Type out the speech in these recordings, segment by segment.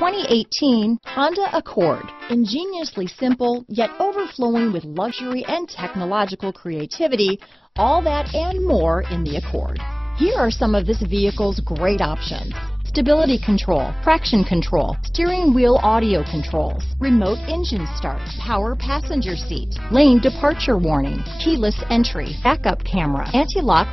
2018 Honda Accord. Ingeniously simple, yet overflowing with luxury and technological creativity, all that and more in the Accord. Here are some of this vehicle's great options. Stability control, traction control, steering wheel audio controls, remote engine start, power passenger seat, lane departure warning, keyless entry, backup camera, anti-lock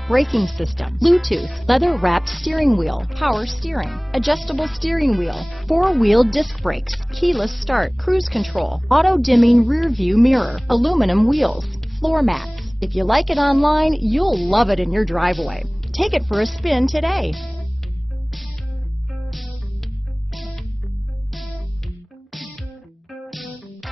braking system, Bluetooth, leather wrapped steering wheel, power steering, adjustable steering wheel, four wheel disc brakes, keyless start, cruise control, auto dimming rear view mirror, aluminum wheels, floor mats. If you like it online, you'll love it in your driveway. Take it for a spin today.